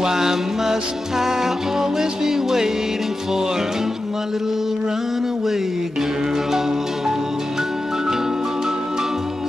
why must I always be waiting for my little runaway girl?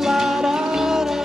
La da da.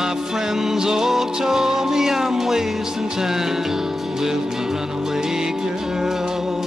My friends all told me I'm wasting time with my runaway girl.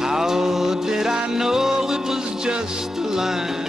How did I know it was just a line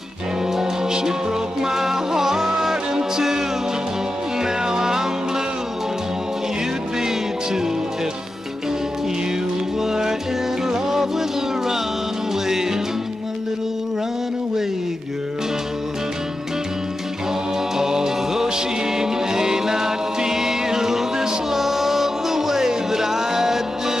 she may not feel this love the way that I do,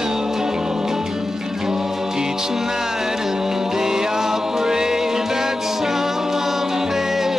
each night and day I'll pray that someday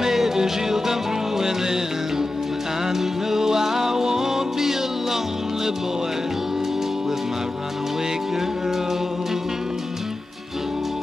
maybe she'll come through and then I know I won't be a lonely boy with my runaway girl.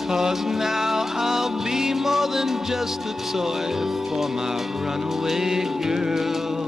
Cause now I'll be more than just a toy for my runaway girl.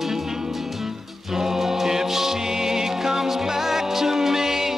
If she comes back to me,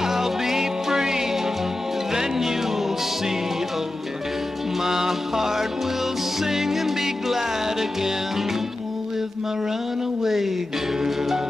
I'll be free. Then you'll see, oh, my heart will sing and be glad again with my runaway girl.